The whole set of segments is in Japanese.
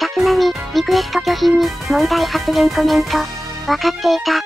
立浪、リクエスト拒否に、問題発言コメント。わかっていた。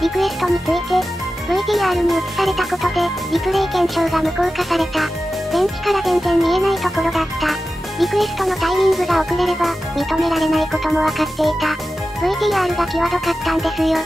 リクエストについて、VTR に映されたことで、リプレイ検証が無効化された。ベンチから全然見えないところだった。リクエストのタイミングが遅れれば、認められないこともわかっていた。VTR が際どかったんですよ。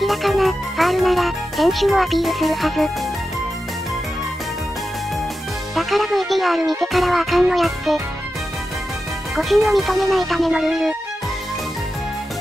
明らかな、ファールなら、選手もアピールするはず。から VTR 見てからはあかんのやって。誤審を認めないためのルール。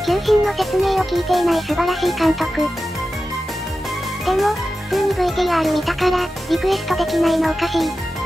球審の説明を聞いていない素晴らしい監督。でも、普通に VTR 見たから、リクエストできないのおかしい。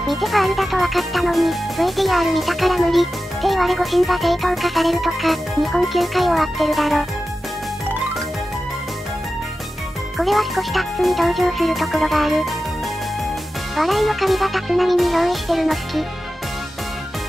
見てファールだと分かったのに、VTR 見たから無理。って言われ誤審が正当化されるとか、日本球界終わってるだろ。これは少しタッツに同情するところがある。笑いの神が立浪に用意してるの好き。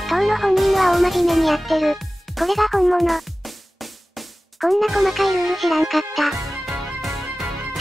当の本人は大真面目にやってる。これが本物。こんな細かいルール知らんかった。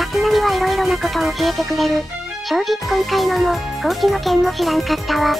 立浪はいろいろなことを教えてくれる。正直今回のも、コーチの件も知らんかったわ。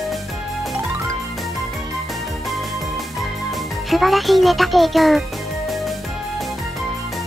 素晴らしいネタ提供。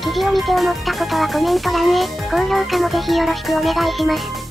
記事を見て思ったことはコメント欄へ、高評価もぜひよろしくお願いします。